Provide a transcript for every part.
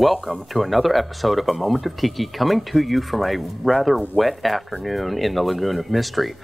Welcome to another episode of A Moment of Tiki coming to you from a rather wet afternoon in the Lagoon of Mystery.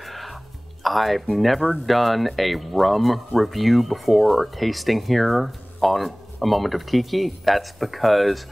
I've never done a rum review before or tasting here on A Moment of Tiki. That's because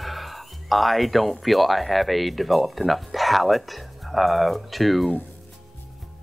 I don't feel I have a developed enough palate uh, to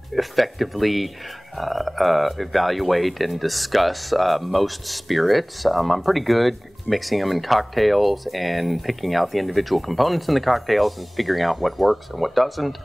effectively uh, uh, evaluate and discuss uh, most spirits. Um, I'm pretty good mixing them in cocktails and picking out the individual components in the cocktails and figuring out what works and what doesn't.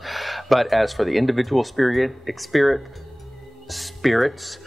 But as for the individual spirit, spirit spirits,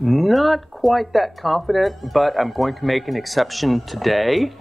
not quite that confident, but I'm going to make an exception today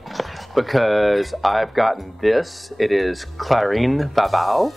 because I've gotten this. It is Clairin Vaval,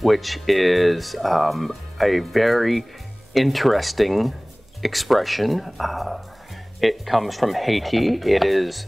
which is um, a very interesting expression. Uh, it comes from Haiti. It is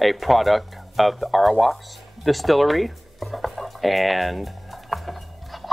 a product of the Arawaks distillery. And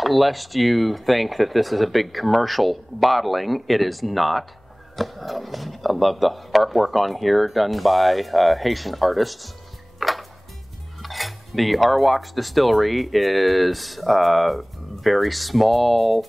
lest you think that this is a big commercial bottling, it is not. Um, I love the artwork on here done by uh, Haitian artists. The Arawaks distillery is uh, very small,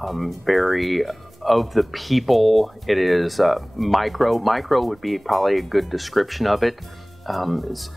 um, very of the people. It is uh, micro. Micro would be probably a good description of it. Um, is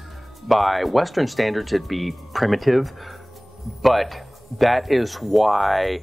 by Western standards, it'd be primitive, but that is why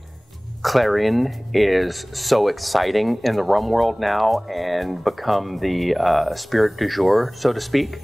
Clairin is so exciting in the rum world now and become the uh, spirit du jour, so to speak.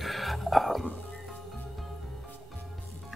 Um,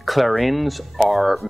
Clairins are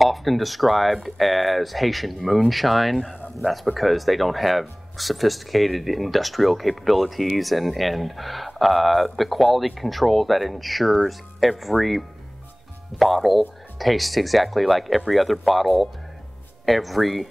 often described as Haitian moonshine. That's because they don't have sophisticated industrial capabilities and, and uh, the quality control that ensures every bottle tastes exactly like every other bottle, every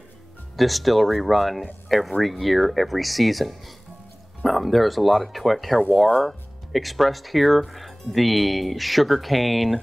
distillery run, every year, every season. Um, there's a lot of terroir expressed here. The sugarcane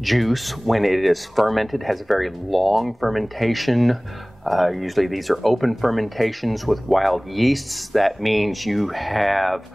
juice, when it is fermented, has a very long fermentation. Uh, usually these are open fermentations with wild yeasts. That means you have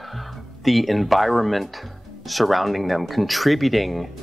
the environment surrounding them contributing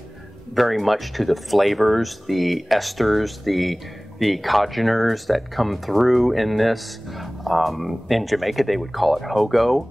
very much to the flavors, the esters, the the congeners that come through in this. Um, in Jamaica, they would call it hogo.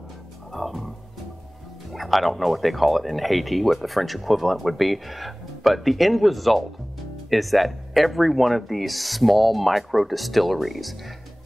Um, I don't know what they call it in Haiti, what the French equivalent would be. But the end result is that every one of these small micro distilleries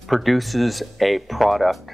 produces a product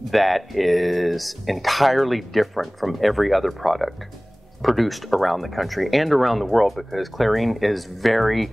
that is entirely different from every other product produced around the country and around the world because Clairin is very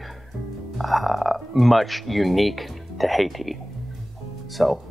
uh, much unique to Haiti. So,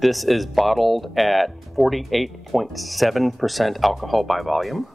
this is bottled at 48.7% alcohol by volume.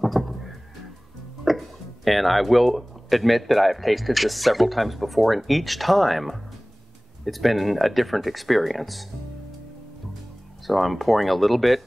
And I will admit that I have tasted this several times before, and each time it's been a different experience. So I'm pouring a little bit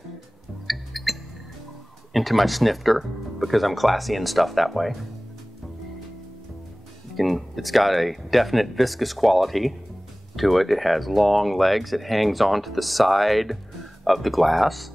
into my snifter because I'm classy and stuff that way. Can, it's got a definite viscous quality to it. It has long legs. It hangs onto the side of the glass.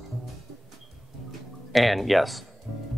And yes,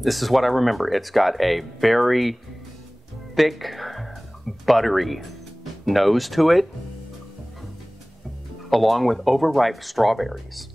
this is what I remember. It's got a very thick, buttery nose to it, along with overripe strawberries.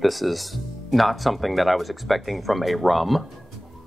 This is not something that I was expecting from a rum,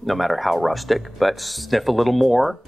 no matter how rustic, but sniff a little more,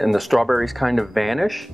and the strawberries kind of vanish.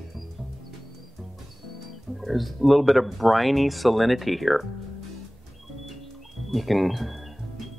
There's a little bit of briny salinity here. You can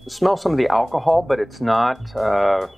smell some of the alcohol, but it's not uh,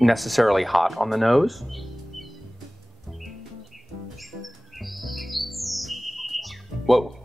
necessarily hot on the nose. Whoa.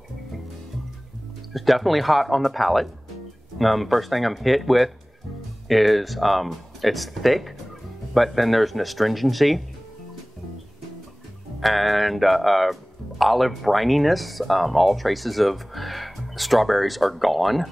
It's definitely hot on the palate. Um, first thing I'm hit with is um, it's thick, but then there's an astringency and uh, uh, olive brininess. Um, all traces of strawberries are gone.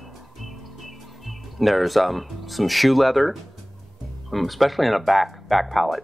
There's um, some shoe leather, um, especially in a back, back palette.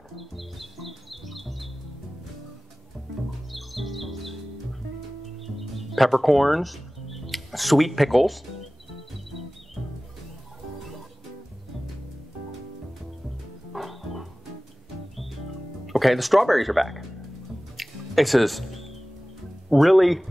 Peppercorns, sweet pickles. Okay, the strawberries are back. It says really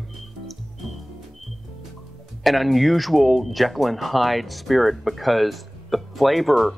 an unusual Jekyll and Hyde spirit because the flavor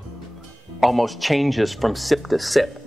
almost changes from sip to sip.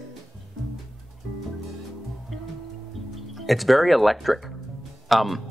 It's very electric. Um,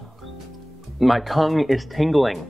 my tongue is tingling.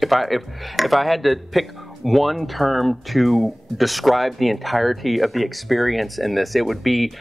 If I if if I had to pick one term to describe the entirety of the experience in this, it would be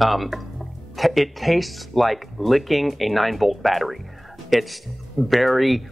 um, it tastes like licking a nine volt battery. It's very,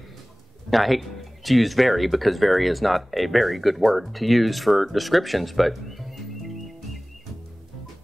I hate to use very because very is not a very good word to use for descriptions, but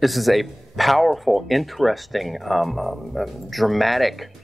this is a powerful, interesting, um, um, um, dramatic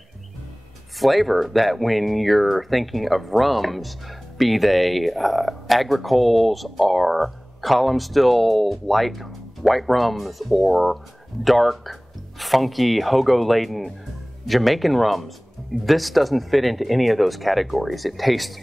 flavor that when you're thinking of rums, be they uh, agricoles or column still light white rums or dark, funky, hogo laden Jamaican rums, this doesn't fit into any of those categories. It tastes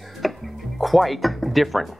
quite different.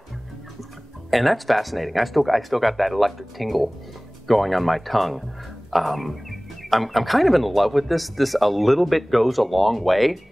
And that's fascinating. I still, I still got that electric tingle going on my tongue. Um, I'm, I'm kind of in love with this. This a little bit goes a long way.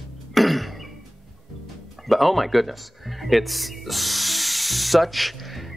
but oh my goodness, it's such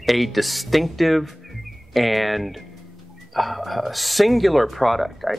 a distinctive and uh, singular product. I,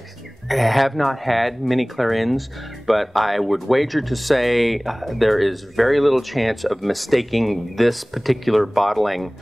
have not had many Clairins, but I would wager to say uh, there is very little chance of mistaking this particular bottling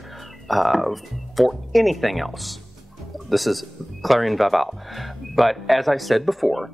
uh, for anything else. This is Clairin Vaval. But as I said before,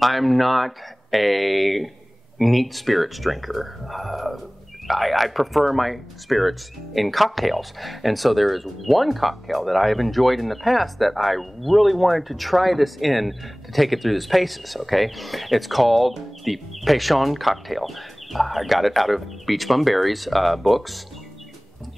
I'm not a neat spirits drinker. I, I, prefer my spirits in cocktails. And so there is one cocktail that I have enjoyed in the past that I really wanted to try this in to take it through its paces, okay? It's called the Pétion cocktail. I got it out of Beach Bum Berry's uh, books.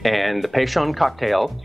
And the Pétion cocktail,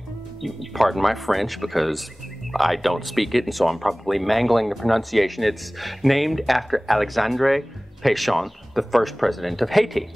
pardon my French because I don't speak it, and so I'm probably mangling the pronunciation. It's named after Alexandre Pétion, the first president of Haiti.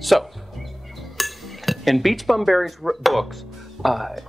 So, in Beach Bum Berry's books, uh,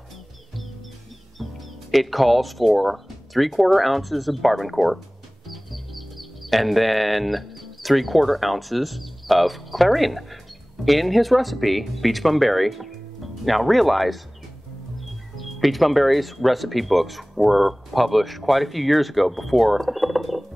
it calls for three quarter ounces of Barbancourt and then three quarter ounces of Clairin. In his recipe, Beach Bum Berry, now realize Beach Bum Berry's recipe books were published quite a few years ago before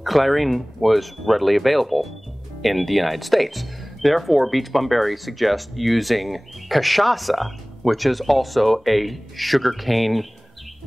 Clairin was readily available in the United States. Therefore, Beach Bum Berry suggests using cachaça, which is also a sugarcane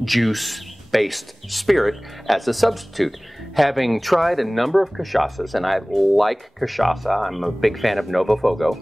juice based spirit, as a substitute. Having tried a number of cachaças, and I like cachaça, I'm a big fan of Novo Fogo,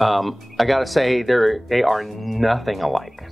um, I gotta say they are nothing alike.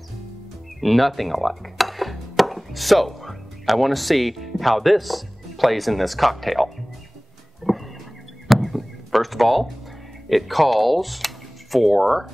Nothing alike. So, I wanna see how this plays in this cocktail. First of all, it calls for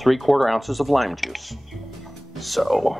three quarter ounces of lime juice. So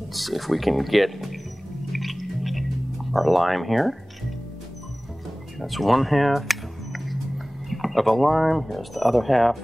let's see if we can get our lime here. That's one half of a lime. Here's the other half.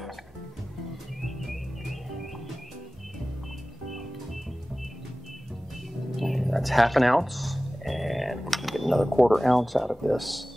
That's half an ounce, and we can get another quarter ounce out of this.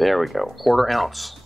There we go, quarter ounce.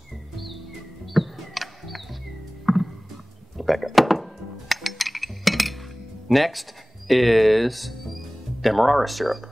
Back up. Next is Demerara syrup.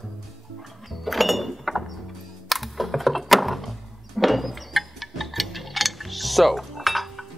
So,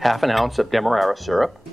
half an ounce of Demerara syrup.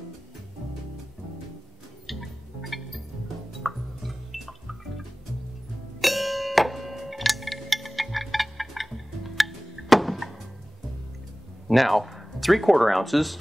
Now, three quarter ounces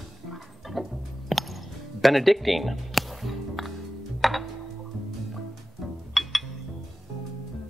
Benedictine.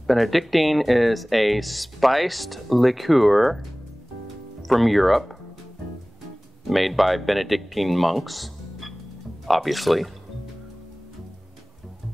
Benedictine is a spiced liqueur from Europe made by Benedictine monks, obviously.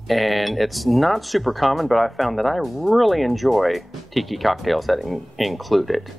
And it's not super common, but I found that I really enjoy tiki cocktails that in include it.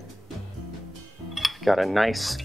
Got a nice,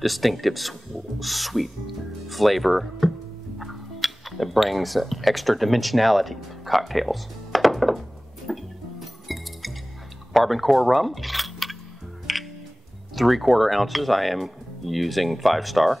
distinctive, sweet flavor that brings extra dimensionality to cocktails. Barbancourt rum, three quarter ounces. I am using five star,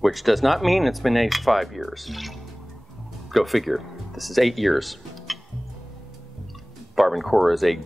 which does not mean it's been aged five years. Go figure. This is eight years. Barbancourt is a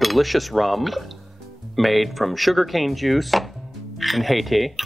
delicious rum made from sugarcane juice in Haiti,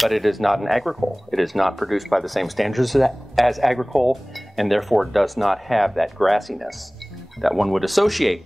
but it is not an agricole. It is not produced by the same standards as agricole, and therefore does not have that grassiness that one would associate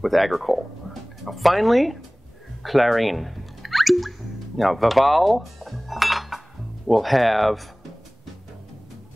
with agricole. Now, finally, Clairin. Now, Vaval will have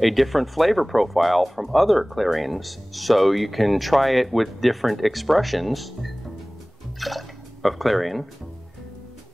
a different flavor profile from other Clairins, so you can try it with different expressions of Clairin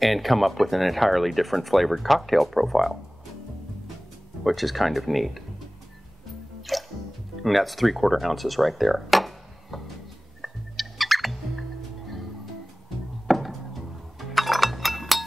and come up with an entirely different flavored cocktail profile, which is kind of neat. And that's three quarter ounces right there.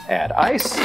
Add ice.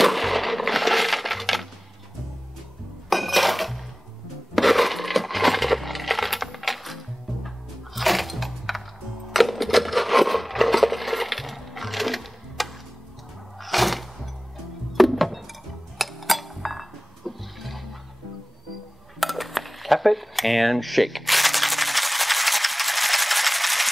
And shake.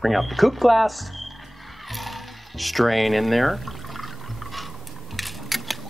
Bring out the coupe glass, strain in there.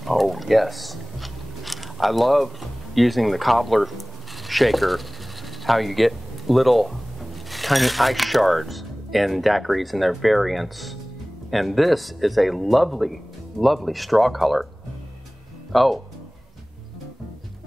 Oh, yes. I love using the cobbler shaker, how you get little tiny ice shards in daiquiris and their variants. And this is a lovely, lovely straw color. Oh,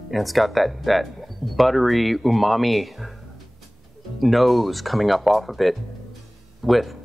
and it's got that, that buttery umami nose coming up off of it with,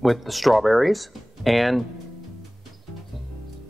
with the strawberries and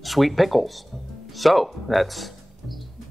sweet pickles. So that's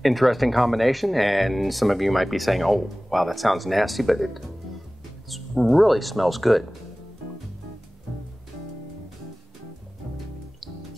interesting combination. And some of you might be saying, "Oh, wow, that sounds nasty," but it really smells good.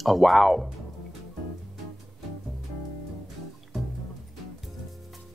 Oh wow!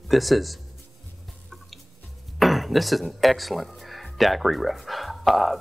This is this is an excellent daiquiri riff. Uh,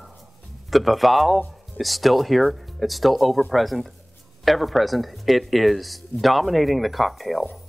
the Vaval is still here. It's still over present, ever present. It is dominating the cocktail.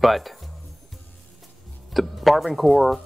But the Barbancourt,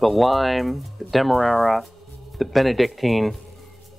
the Lime, the Demerara, the Benedictine,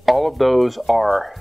all of those are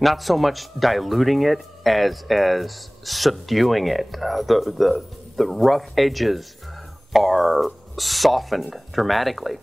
not so much diluting it as as subduing it. Uh, the, the the rough edges are softened dramatically.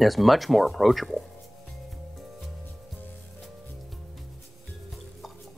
It's much more approachable.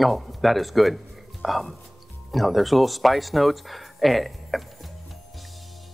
Oh, that is good. Um, no, there's little spice notes. And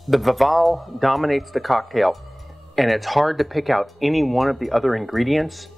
the Vaval dominates the cocktail, and it's hard to pick out any one of the other ingredients,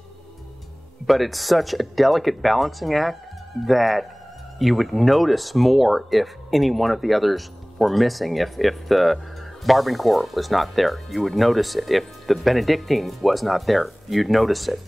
but it's such a delicate balancing act that you would notice more if any one of the others were missing. If, if the Barbancourt was not there, you would notice it. If the Benedictine was not there, you'd notice it.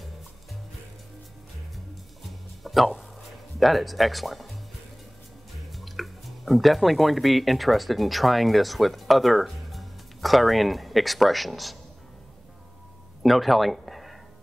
Oh, that is excellent. I'm definitely going to be interested in trying this with other Clairin expressions. No telling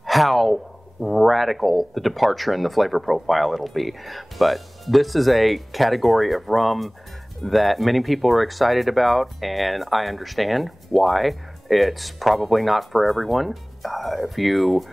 how radical the departure in the flavor profile it'll be. But this is a category of rum that many people are excited about, and I understand why. It's probably not for everyone. Uh, if you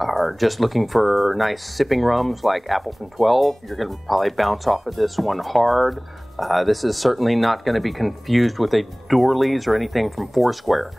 are just looking for nice sipping rums like Appleton 12, you're going to probably bounce off of this one hard. Uh, this is certainly not going to be confused with a Doorly's or anything from Foursquare.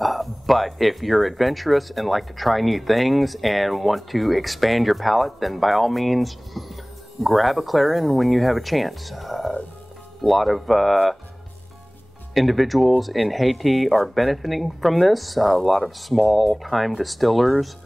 Uh, but if you're adventurous and like to try new things and want to expand your palate, then by all means, grab a Clairin when you have a chance. Uh, a lot of uh, individuals in Haiti are benefiting from this, a lot of small time distillers.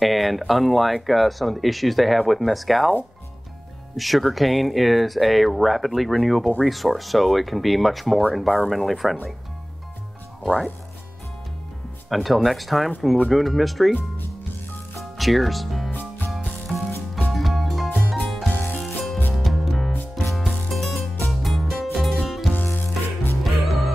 And unlike uh, some of the issues they have with Mescal, sugarcane is a rapidly renewable resource, so it can be much more environmentally friendly. All right? Until next time from the Lagoon of Mystery, cheers.